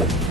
you.